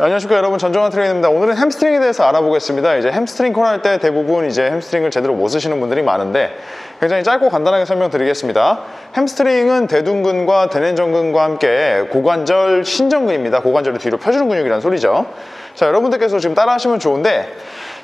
안녕하십니까 여러분. 전종환 트레이너입니다. 오늘은 햄스트링에 대해서 알아보겠습니다. 이제 햄스트링 콜 할 때 대부분 이제 햄스트링을 제대로 못 쓰시는 분들이 많은데 굉장히 짧고 간단하게 설명드리겠습니다. 햄스트링은 대둔근과 대뇌전근과 함께 고관절 신전근입니다. 고관절을 뒤로 펴주는 근육이라는 소리죠. 자 여러분들께서 지금 따라 하시면 좋은데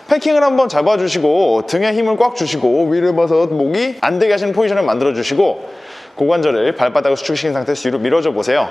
패킹을 한번 잡아주시고 등에 힘을 꽉 주시고 위를 봐서 목이 안 되게 하시는 포지션을 만들어 주시고 고관절을 발바닥을 수축시킨 상태에서 뒤로 밀어줘 보세요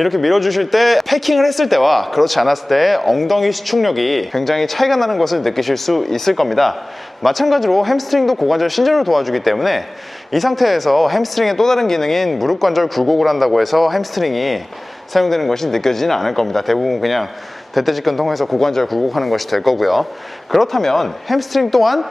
이렇게 밀어주실 때 패킹을 했을 때와 그렇지 않았을 때 엉덩이 수축력이 굉장히 차이가 나는 것을 느끼실 수 있을 겁니다. 마찬가지로 햄스트링도 고관절 신전을 도와주기 때문에 이 상태에서 햄스트링의 또 다른 기능인 무릎 관절 굴곡을 한다고 해서 햄스트링이 사용되는 것이 느껴지지는 않을 겁니다. 대부분 그냥 대퇴직근 통해서 고관절 굴곡하는 것이 될 거고요. 그렇다면 햄스트링 또한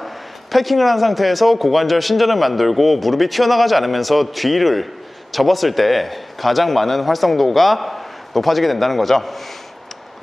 패킹을 한 상태에서 고관절 신전을 만들고 무릎이 튀어나가지 않으면서 뒤를 접었을 때 가장 많은 활성도가 높아지게 된다는 거죠.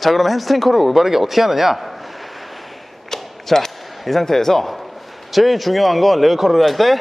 자, 그러면 햄스트링 컬을 올바르게 어떻게 하느냐? 자, 이 상태에서 제일 중요한 건 레그 컬을 할 때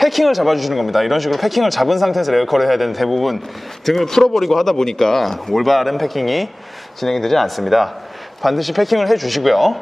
패킹을 잡아주시는 겁니다. 이런 식으로 패킹을 잡은 상태에서 레그 컬을 해야 되는 대부분 등을 풀어버리고 하다 보니까 올바른 패킹이 진행이 되지 않습니다. 반드시 패킹을 해주시고요.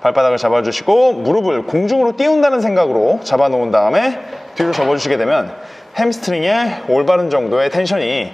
발바닥을 잡아주시고 무릎을 공중으로 띄운다는 생각으로 잡아놓은 다음에 뒤로 접어주시게 되면 햄스트링에 올바른 정도의 텐션이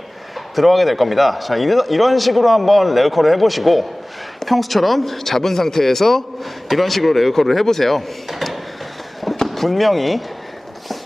들어가게 될 겁니다. 자, 이런, 식으로 한번 레그컬을 해보시고 평소처럼 잡은 상태에서 이런 식으로 레그컬을 해보세요. 분명히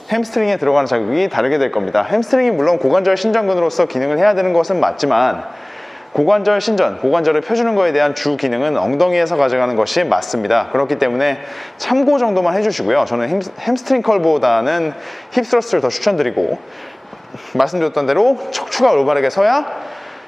햄스트링에 들어가는 자극이 다르게 될 겁니다. 햄스트링이 물론 고관절 신전근으로서 기능을 해야 되는 것은 맞지만 고관절 신전, 고관절을 펴주는 것에 대한 주 기능은 엉덩이에서 가져가는 것이 맞습니다. 그렇기 때문에 참고 정도만 해주시고요. 저는 햄, 햄스트링 컬보다는 힙스러스를 더 추천드리고 말씀드렸던 대로 척추가 올바르게 서야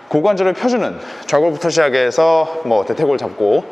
고관절을 펴주는 좌골부터 시작해서 뭐 대퇴골 잡고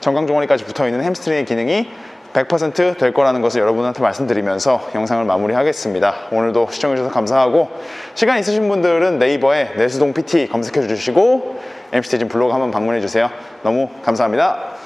정강종아리까지 붙어있는 햄스트링의 기능이 100%될 거라는 것을 여러분한테 말씀드리면서 영상을 마무리하겠습니다. 오늘도 시청해주셔서 감사하고 시간 있으신 분들은 네이버에 내수동 PT 검색해 주시고 MCT진 블로그 한번 방문해 주세요. 너무 감사합니다.